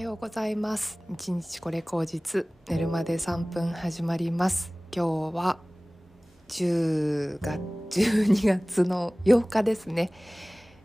ようございます。一日これ口実寝るまで3分始まります。今日は10月 12月の8日ですね、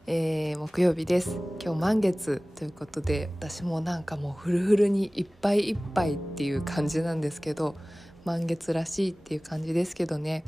えー、木曜日です。今日満月ということで私もなんかもうフルフルにいっぱいいっぱいっていう感じなんですけど満月らしいっていう感じですけどね。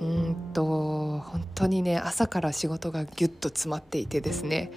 うんと本当にね朝から仕事がギュッと詰まっていてですね。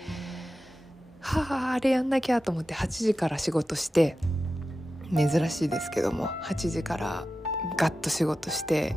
はああれやんなきゃと思って8時から仕事して珍しいですけども8時からガッと仕事して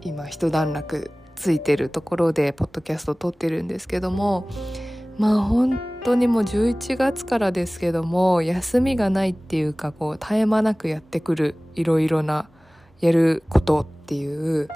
今一段落ついてるところでポッドキャスト撮ってるんですけどもまあ本当にもう11月からですけども休みがないっていうかこう絶え間なくやってくるいろいろなやることっていう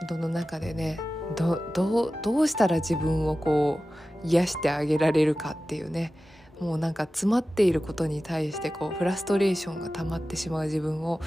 ことの中でねどうしたら自分をこう癒してあげられるかっていうねもうなんか詰まっていることに対してこうフラストレーションが溜まってしまう自分を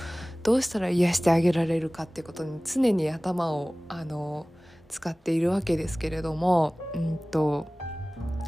どうしたら癒してあげられるかってことに常に頭をあの使っているわけですけれども、うんと、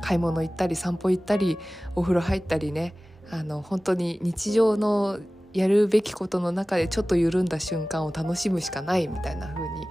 買い物行ったり散歩行ったりお風呂入ったりねあの本当に日常のやるべきことの中でちょっと緩んだ瞬間を楽しむしかないみたいな風に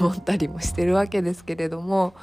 思ったりもしてるわけですけれども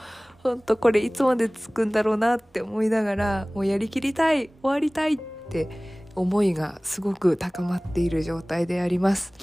本当これいつまでつくんだろうなって思いながらもうやりきりたい終わりたいって思いがすごく高まっている状態であります。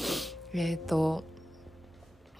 えっ、ー、と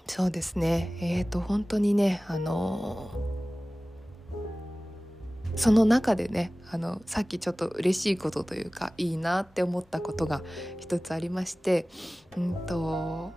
そうですねえっ、ー、と本当にねあのその中でねあのさっきちょっと嬉しいことというかいいなって思ったことが一つありまして、うんと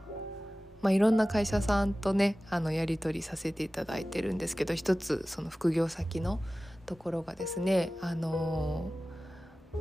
まあ、いろんな会社さんとねあのやり取りさせていただいてるんですけど一つその副業先のところがですねあの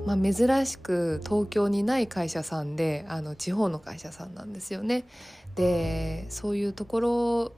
まあ、珍しく東京にない会社さんであの地方の会社さんなんですよね。でそういうところ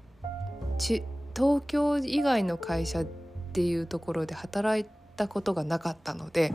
ち東京以外の会社っていうところで働いたことがなかったので、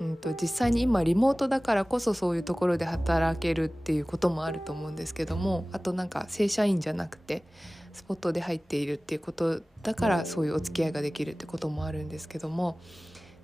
うんと、実際に今リモートだからこそそういうところで働けるっていうこともあると思うんですけどもあとなんか正社員じゃなくてスポットで入っているっていうことだからそういうお付き合いができるってこともあるんですけども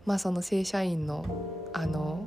まあその正社員のあの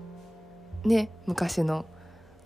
ね昔の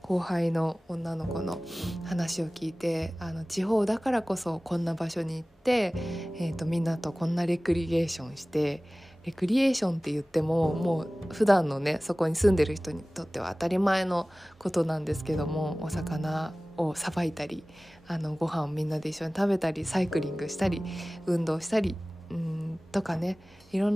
後輩の女の子の話を聞いてあの地方だからこそこんな場所に行って、えーとみんなとこんなレクリエーションしてレクリエーションって言ってももう普段のねそこに住んでる人にとっては当たり前のことなんですけどもお魚をさばいたりあのご飯をみんなで一緒に食べたりサイクリングしたり運動したりうんとかねいろん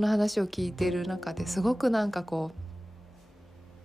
な話を聞いている中ですごくなんかこ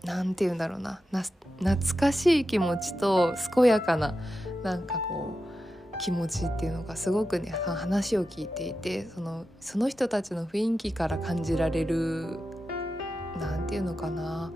う何て言うんだろうな懐かしい気持ちと健やかななんかこう気持ちっていうのがすごくね話を聞いていてそのその人たちの雰囲気から感じられる何て言うのかな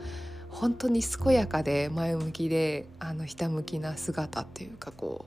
本当に健やかで前向きであのひたむきな姿っていうかこ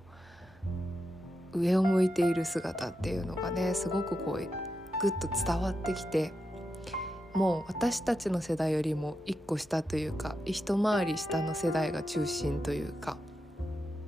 う上を向いている姿っていうのがねすごくこうグッと伝わってきてもう私たちの世代よりも一個下というか一回り下の世代が中心というか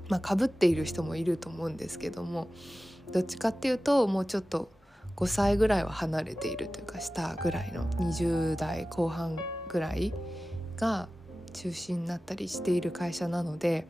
まあ、かぶっている人もいると思うんですけどもどっちかっていうともうちょっと5歳ぐらいは離れているというか下ぐらいの20代後半ぐらいが中心になったりしている会社なので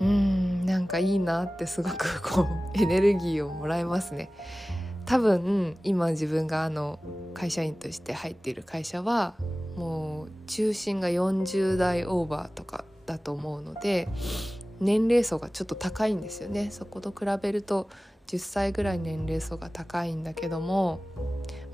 うんなんかいいなってすごくこう エネルギーをもらえますね。多分今自分があの会社員として入っている会社はもう中心が40代オーバーとかだと思うので年齢層がちょっと高いんですよね。そこと比べると10歳ぐらい年齢層が高いんだけども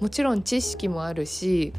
もちろん知識もあるし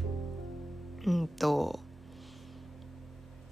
うんと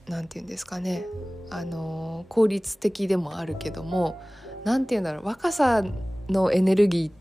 何て言うんですかね。あの効率的でもあるけども何て言うんだろう。若さのエネルギーっ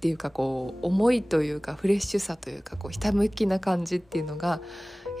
ていうかこう思いというかフレッシュさというかこうひたむきな感じっていうのが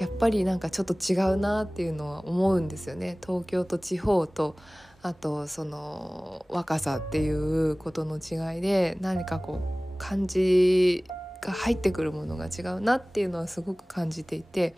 やっぱりなんかちょっと違うなっていうのは思うんですよね。東京と地方とあとその若さっていうことの違いで何かこう感じが入ってくるものが違うなっていうのはすごく感じていて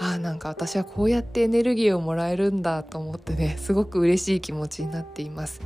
ああなんか私はこうやってエネルギーをもらえるんだと思ってね すごく嬉しい気持ちになっています。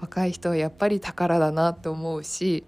若い人はやっぱり宝だなって思うし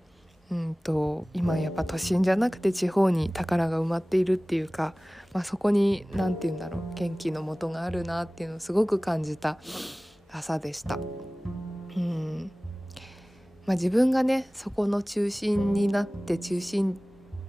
うんと今やっぱ都心じゃなくて地方に宝が埋まっているっていうか、まあ、そこに何て言うんだろう元気のもとがあるなっていうのをすごく感じた朝でした。うんまあ、自分がねそこの中心になって中心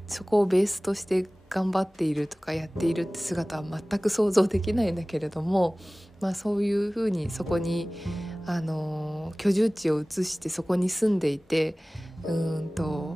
そこをベースとして頑張っているとかやっているって姿は全く想像できないんだけれども、まあ、そういうふうにそこに、あの居住地を移してそこに住んでいてうんと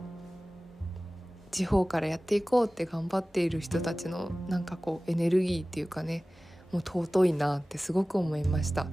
地方からやっていこうって頑張っている人たちのなんかこうエネルギーっていうかねもう尊いなってすごく思いました。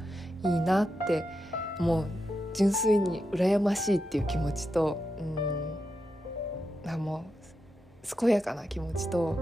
いいなってもう純粋に羨ましいっていう気持ちとうんあもう健やかな気持ちと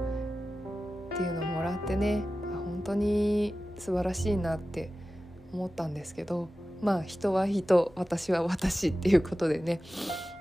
っていうのをもらってね本当に素晴らしいなって思ったんですけどまあ人は人私は私っていうことでね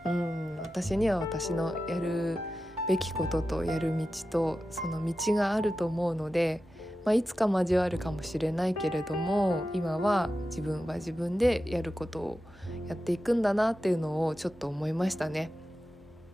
うん私には私のやるべきこととやる道とその道があると思うので、まあ、いつか交わるかもしれないけれども今は自分は自分でやることをやっていくんだなっていうのをちょっと思いましたね。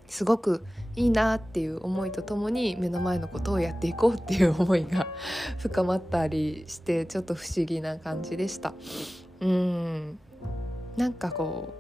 すごくいいなっていう思いとともに目の前のことをやっていこうっていう思いが 深まったりしてちょっと不思議な感じでした。うんなんかこ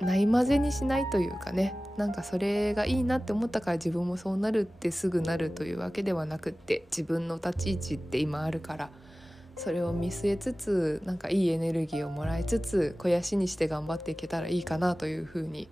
うないまぜにしないというかねなんかそれがいいなって思ったから自分もそうなるってすぐなる。というわけではなくって自分の立ち位置って今あるからそれを見据えつつなんかいいエネルギーをもらいつつ肥やしにして頑張っていけたらいいかなというふうに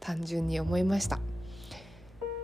単純に思いました。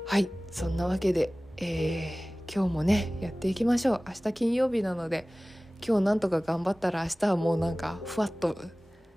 はいそんなわけで、えー、今日もねやっていきましょう。明日金曜日なので今日なんとか頑張ったら明日はもうなんかふわっと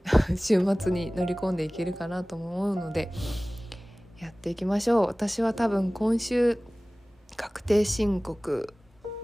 週末に乗り込んでいけるかなと思うのでやっていきましょう。私は多分今週確定申告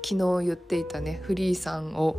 昨日言っていたねフリーさんを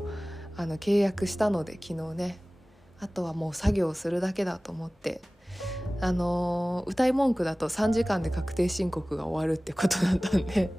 あの契約したので昨日ね。あとはもう作業するだけだと思って。あの歌い文句だと3時間で確定申告が終わるってことだったんで。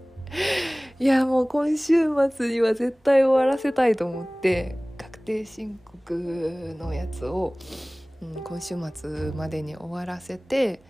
いやもう今週末には絶対終わらせたいと思って確定申告のやつを、うん、今週末までに終わらせて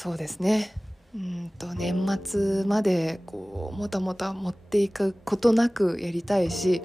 そうですねうんと年末までこうもたもた持っていくことなくやりたいし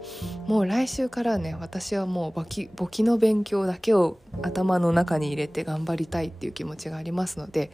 もう来週からね私はもう簿記簿記の勉強だけを頭の中に入れて頑張りたいっていう気持ちがありますので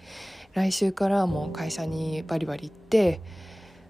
来週からもう会社にバリバリ行って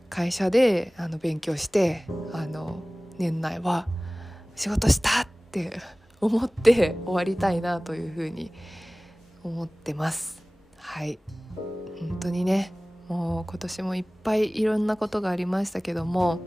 会社であの勉強してあの年内は仕事したって思って終わりたいなというふうに思ってます。はい。本当にねもう今年もいっぱいいろんなことがありましたけども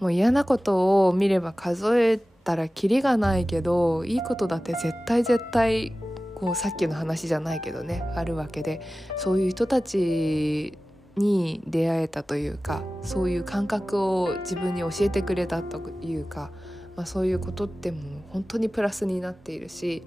もう嫌なことを見れば数えたらキリがないけどいいことだって絶対絶対こうさっきの話じゃないけどねあるわけでそういう人たちに出会えたというかそういう感覚を自分に教えてくれたというか、まあ、そういうことってもう本当にプラスになっているし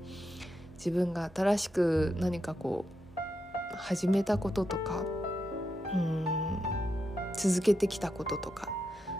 自分が新しく何かこう始めたこととかうん続けてきたこととか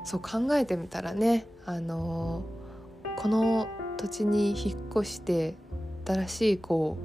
そう考えてみたらね、あのー、この土地に引っ越して新しいこ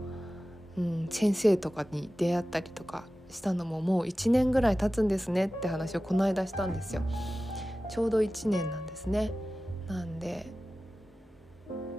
う、うん、先生とかに出会ったりとかしたのももう1年ぐらい経つんですねって話をこの間したんですよ。ちょうど1年なんですね。なんで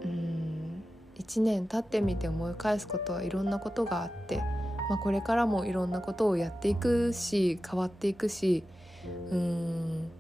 うん1年経ってみて思い返すことはいろんなことがあって、まあ、これからもいろんなことをやっていくし変わっていくしうん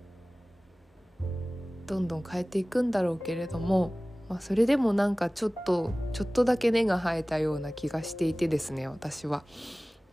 どんどん変えていくんだろうけれども、まあ、それでもなんかちょっとちょっとだけ根が生えたような気がしていてですね私は。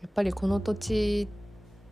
やっぱりこの土地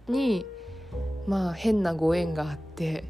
にまあ変なご縁があって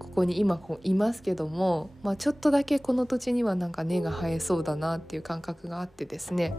ここに今いますけども、まあ、ちょっとだけこの土地にはなんか根が生えそうだなっていう感覚があってですね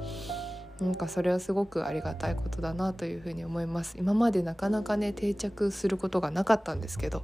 なんかそれはすごくありがたいことだなというふうに思います。今までなかなかね定着することがなかったんですけど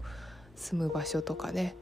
住む場所とかね。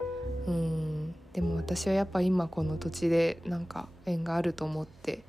うん。でも私はやっぱ今この土地でなんか縁があると思ってやっ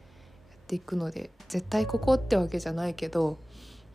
ていくので絶対ここってわけじゃないけど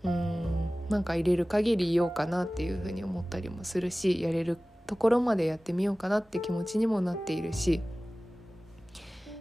うん。なんか入れる限りいようかなっていうふうに思ったりもするしやれるところまでやってみようかなって気持ちにもなっているし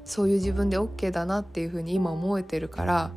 そういう自分で OK だなっていうふうに今思えてるから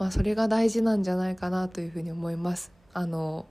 まあ、それが大事なんじゃないかなというふうに思います。あの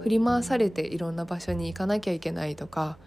振り回されていろんな場所に行かなきゃいけないとか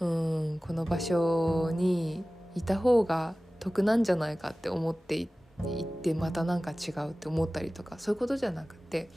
うんこの場所にいた方が得なんじゃないかって思っていってまたなんか違うって思ったりとかそういうことじゃなくて、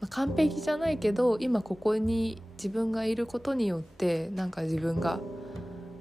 まあ、完璧じゃないけど今ここに自分がいることによってなんか自分が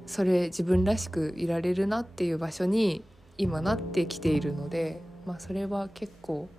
それ自分らしくいられるなっていう場所に今なってきているので、まあ、それは結構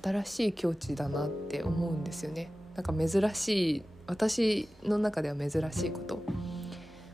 新しい境地だなって思うんですよね。なんか珍しい私の中では珍しいこと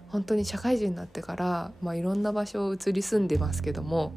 本当に社会人になってから、まあ、いろんな場所を移り住んでますけども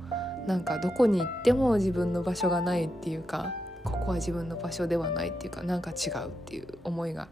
なんかどこに行っても自分の場所がないっていうかここは自分の場所ではないっていうかなんか違うっていう思いが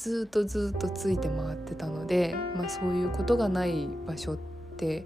ずっとずっとついて回ってたので、まあ、そういうことがない場所って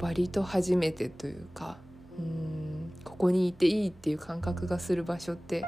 割と初めてというかうんここにいていいっていう感覚がする場所って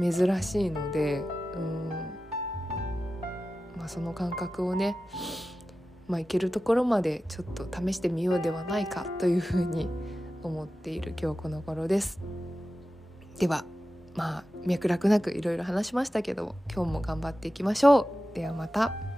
珍しいのでうん、まあ、その感覚をね、まあ、いけるところまでちょっと試してみようではないかというふうに思っている今日この頃です。ではまあ脈絡なくいろいろ話しましたけど今日も頑張っていきましょう。ではまた。